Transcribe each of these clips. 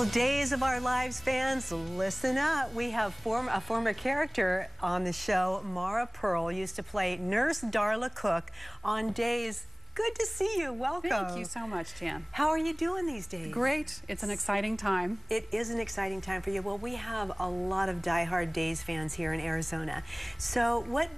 Well, Days of Our Lives fans, listen up. We have form, a former character on the show, Mara Purl, used to play Nurse Darla Cook on Days Good to see you. Welcome. Thank you so much, Jan. How are you doing these days? Great. It's an exciting time. It is an exciting time for you. Well, we have a lot of diehard Days fans here in Arizona. So what,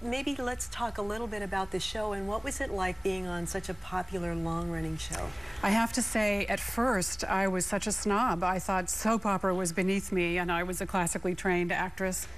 maybe let's talk a little bit about the show and what was it like being on such a popular long-running show? I have to say, at first, I was such a snob. I thought soap opera was beneath me, and I was a classically trained actress.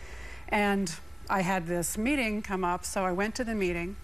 And I had this meeting come up, so I went to the meeting,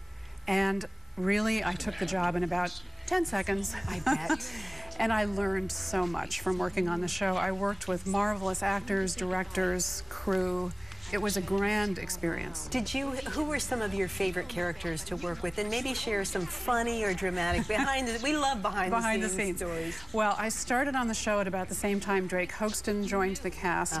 and really, I took the job in about 10 seconds. I bet. and I learned so much from working on the show. I worked with marvelous actors, directors, crew. It was a grand experience. Did you, who were some of your favorite characters to work with? And maybe share some funny or dramatic behind the, we love behind, behind the, scenes the scenes stories. Well, I started on the show at about the same time Drake Hogestyn joined the cast. Uh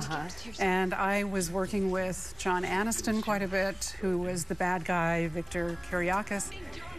-huh. And I was working with John Aniston quite a bit, who was the bad guy, Victor Kiriakis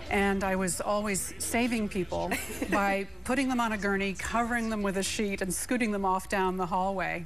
and I was always saving people by putting them on a gurney, covering them with a sheet, and scooting them off down the hallway.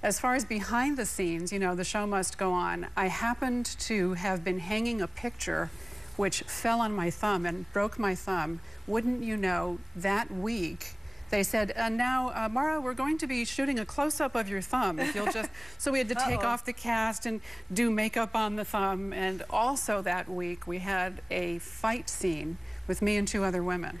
As far as behind the scenes, you know, the show must go on. I happened to have been hanging a picture which fell on my thumb and broke my thumb. Wouldn't you know, that week, they said, and now, uh, Mara, we're going to be shooting a close-up of your thumb. If you'll just, so we had to take uh -oh. off the cast and do makeup on the thumb. And also that week, we had a fight scene with me and two other women.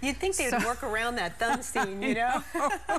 You'd think they'd so, work around that thumb scene, you know? know.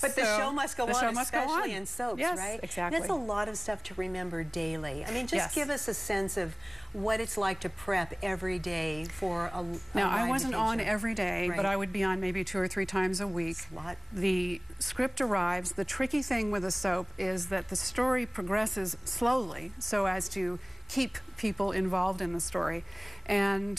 but so, the show must go on, show must especially go on. in soaps, yes, right? exactly. that's a lot of stuff to remember daily. I mean, just yes. give us a sense of what it's like to prep every day for a, a Now, I wasn't on every day, right. but I would be on maybe two or three times a week. A lot. The script arrives. The tricky thing with a soap is that the story progresses slowly so as to keep people involved in the story. And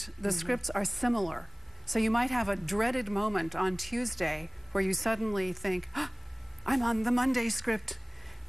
the mm -hmm. scripts are similar. So you might have a dreaded moment on Tuesday where you suddenly think, oh, I'm on the Monday script.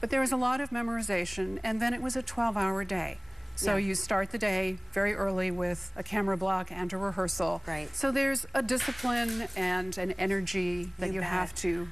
But there was a lot of memorization, and then it was a 12-hour day. So yeah. you start the day very early with a camera block and a rehearsal. Right. So there's a discipline and an energy that you, you have to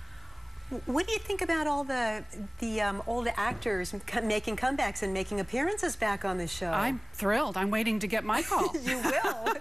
what do you think about all the the um, old actors making comebacks and making appearances back on the show? I'm thrilled. I'm waiting to get my call. you will.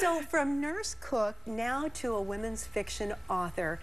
so from nurse cook now to a women's fiction author,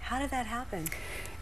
how did that happen?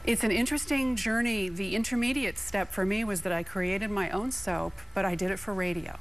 It's an interesting journey. The intermediate step for me was that I created my own soap, but I did it for radio.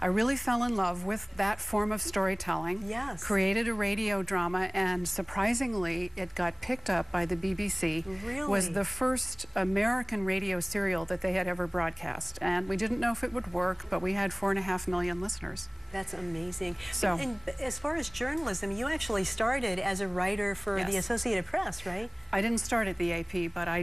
I really fell in love with that form of storytelling. Yes. Created a radio drama, and surprisingly, it got picked up by the BBC. Really? Was the first American radio serial that they had ever broadcast. And we didn't know if it would work, but we had four and a half million listeners. That's amazing. So, and, and as far as journalism, you actually started as a writer for yes. the Associated Press, right? I didn't start at the AP, but I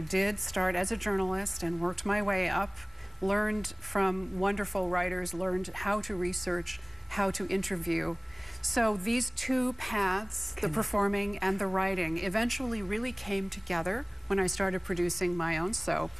did start as a journalist and worked my way up learned from wonderful writers, learned how to research, how to interview. So these two paths, the performing and the writing, eventually really came together when I started producing my own soap.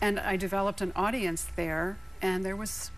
And I developed an audience there, and there was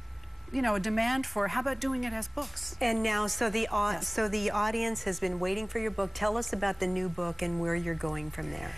you know, a demand for how about doing it as books? And now, so the yes. so the audience has been waiting for your book. Tell us about the new book and where you're going from there.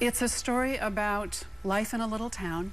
It's a story about life in a little town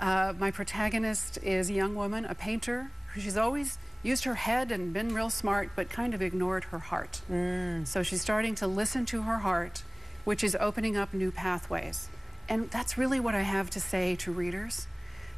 uh, my protagonist is a young woman, a painter. She's always used her head and been real smart, but kind of ignored her heart. Mm. So she's starting to listen to her heart, which is opening up new pathways. And that's really what I have to say to readers,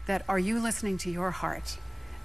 that are you listening to your heart?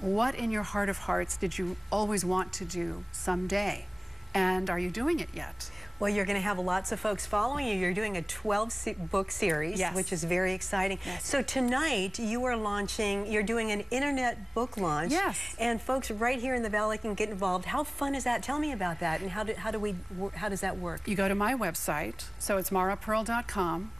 What in your heart of hearts did you always want to do someday? And are you doing it yet? Well, you're going to have lots of folks following you. You're doing a 12-book series, yes. which is very exciting. Yes. So tonight, you are launching, you're doing an internet book launch. Yes. And folks right here in the Valley can get involved. How fun is that? Tell me about that, and how do, how do we, how does that work? You go to my website, so it's marapurl.com,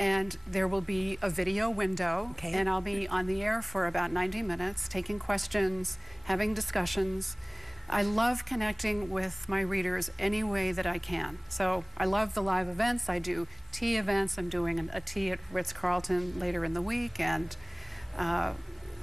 and there will be a video window, okay. and I'll be on the air for about 90 minutes, taking questions, having discussions. I love connecting with my readers any way that I can. So I love the live events. I do tea events. I'm doing a tea at Ritz-Carlton later in the week. And uh,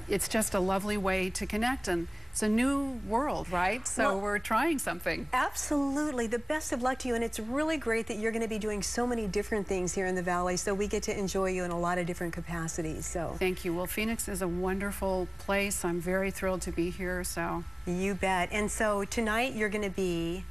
it's just a lovely way to connect. And it's a new world, right? So Well- we're trying something. Absolutely. The best of luck to you. And it's really great that you're going to be doing so many different things here in the Valley. So we get to enjoy you in a lot of different capacities. So Thank you. Well, Phoenix is a wonderful place. I'm very thrilled to be here. So you bet. And so tonight you're going to be.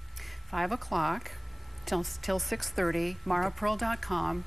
five o'clock till till 6:30. MaraPurl.com.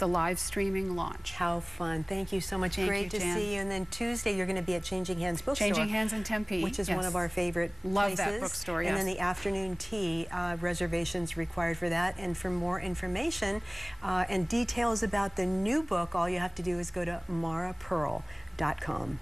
The live streaming launch. How fun. Thank you so much. Thank Great you, to Jan. see you. And then Tuesday, you're going to be at Changing Hands Bookstore. Changing Hands in Tempe, Which is one of our favorite Love that places. bookstore, And then the afternoon tea uh, reservations required for that. And for more information uh, and details about the new book, all you have to do is go to marapurl.com.